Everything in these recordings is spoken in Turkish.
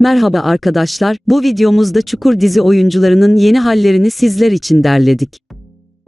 Merhaba arkadaşlar, bu videomuzda Çukur dizi oyuncularının yeni hallerini sizler için derledik.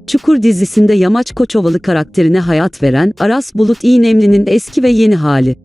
Çukur dizisinde Yamaç Koçovalı karakterine hayat veren Aras Bulut İğnemli'nin eski ve yeni hali.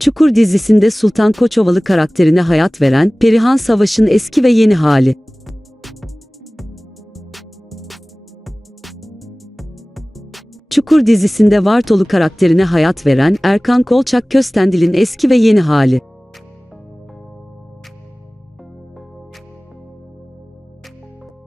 Çukur dizisinde Sultan Koçovalı karakterine hayat veren Perihan Savaş'ın eski ve yeni hali. Çukur dizisinde Vartolu karakterine hayat veren Erkan Kolçak Köstendil'in eski ve yeni hali.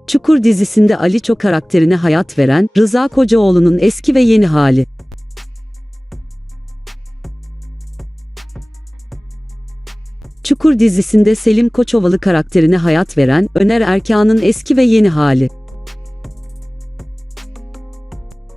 Çukur dizisinde Aliço karakterine hayat veren Rıza Kocaoğlu'nun eski ve yeni hali. Çukur dizisinde Selim Koçovalı karakterine hayat veren Öner Erkağan'ın eski ve yeni hali.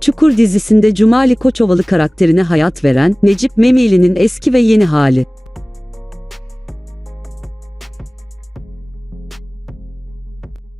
Çukur dizisinde Cumali Koçovalı karakterine hayat veren Necip Memili'nin eski ve yeni hali.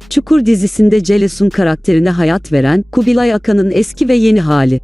Çukur dizisinde Celesun karakterine hayat veren Kubilay Akan'ın eski ve yeni hali.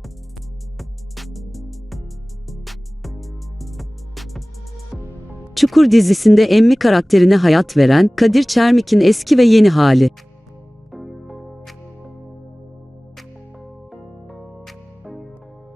Çukur dizisinde Emmi karakterine hayat veren Kadir Çermik'in eski ve yeni hali.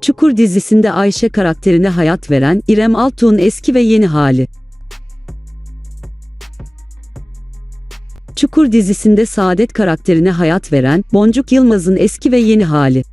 Çukur dizisinde Ayşe karakterine hayat veren İrem Altuğ'un eski ve yeni hali. Çukur dizisinde Saadet karakterine hayat veren Boncuk Yılmaz'ın eski ve yeni hali.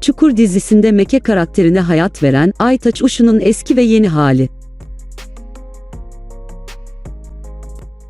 Çukur dizisinde Meke karakterine hayat veren Aytaç Uşu'nun eski ve yeni hali.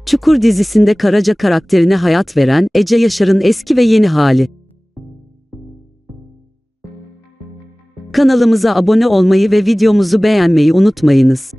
Çukur dizisinde Karaca karakterine hayat veren Ece Yaşar'ın eski ve yeni hali. Kanalımıza abone olmayı ve videomuzu beğenmeyi unutmayınız.